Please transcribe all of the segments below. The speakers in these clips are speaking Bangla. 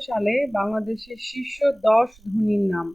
সালে বাংলাদেশের শীর্ষ দশ ধনীর নাম।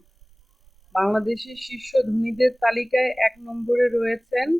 বাংলাদেশের শীর্ষ ধনীদের তালিকায় এক নম্বরে রয়েছেন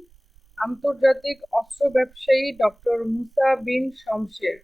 আন্তর্জাতিক অস্ত্র ব্যবসায়ী ডক্টর মুসা বিন শমশের।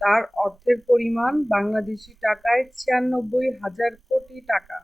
তার অর্থের পরিমাণ বাংলাদেশি টাকায় ছিয়ানব্বই হাজার কোটি টাকা।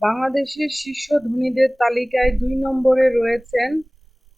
বাংলাদেশের শীর্ষ ধনীদের তালিকায় দুই নম্বরে রয়েছেন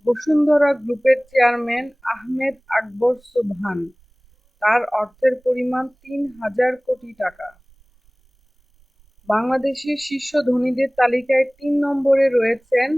বসুন্ধরা গ্রুপের চেয়ারম্যান আহমেদ আকবর সুবহান। তার অর্থের পরিমাণ তিন হাজার কোটি টাকা। বাংলাদেশের শীর্ষ ধনীদের তালিকায় তিন নম্বরে রয়েছেন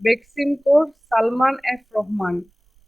বেক্সিমকোর সালমান এফ রহমান।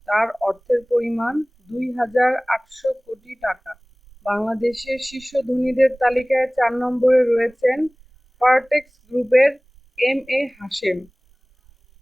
তার অর্থের পরিমাণ দুই হাজার আটশো কোটি টাকা। বাংলাদেশের শীর্ষ ধনীদের তালিকায় চার নম্বরে রয়েছেন পার্টেক্স গ্রুপের এম এ হাশেম।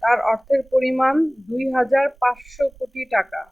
তার অর্থের পরিমাণ দুই হাজার পাঁচশো কোটি টাকা।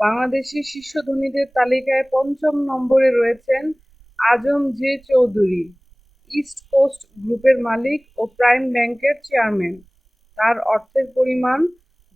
বাংলাদেশের শীর্ষ ধনীদের তালিকায় পঞ্চম নম্বরে রয়েছেন Azam J Chowdhury, East Coast গ্রুপের মালিক ও প্রাইম ব্যাংকের চেয়ারম্যান। তার অর্থের পরিমাণ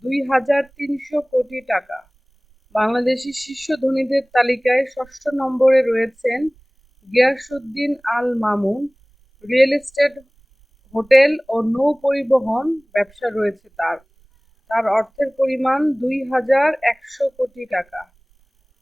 দুই হাজার তিনশো কোটি টাকা। বাংলাদেশের শীর্ষ ধনীদের তালিকায় ষষ্ঠ নম্বরে রয়েছেন Giasuddin Al Mamun, real estate hotel ও নৌ পরিবহন ব্যবসা রয়েছে তার। তার অর্থের পরিমাণ দুই হাজার একশো কোটি টাকা।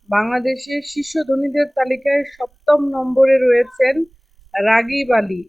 বাংলাদেশের শীর্ষ ধনীদের তালিকায় সপ্তম নম্বরে রয়েছেন রাগিব আলী।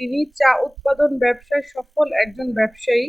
তিনি চা উৎপাদন ব্যবসায় সফল একজন ব্যবসায়ী,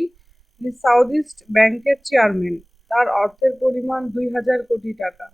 তিনি সাউথ ইস্ট ব্যাংকের চেয়ারম্যান। তার অর্থের পরিমাণ দুই হাজার কোটি টাকা।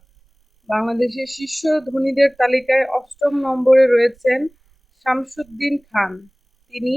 বাংলাদেশের শীর্ষ ধনীদের তালিকায় অষ্টম নম্বরে রয়েছেন শামসুদ্দিন খান। তিনি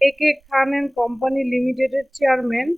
A K Khan and company লিমিটেডের চেয়ারম্যান।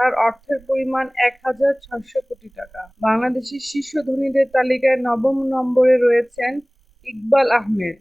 তার অর্থের পরিমাণ এক হাজার ছয়শো কোটি টাকা। বাংলাদেশের শীর্ষ ধনীদের তালিকায় নবম নম্বরে রয়েছেন Iqbal Ahmed,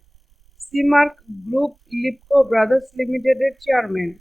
Seamark group Lipco brothers লিমিটেডের চেয়ারম্যান।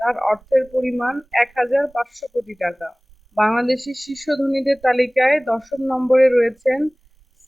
তার অর্থের পরিমাণ এক হাজার পাঁচশো কোটি টাকা। বাংলাদেশের শীর্ষ ধনীদের তালিকায় দশম নম্বরে রয়েছেন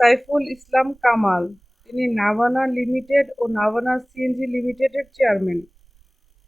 সাইফুল ইসলাম কামাল। তিনি নাভানা লিমিটেড ও নাভানা সিএনজি লিমিটেডের চেয়ারম্যান।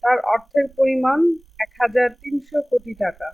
তার অর্থের পরিমাণ এক হাজার তিনশো কোটি টাকা।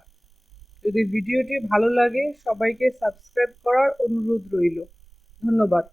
যদি ভিডিওটি ভালো লাগে, সবাইকে সাবস্ক্রাইব করার অনুরোধ রইল। ধন্যবাদ।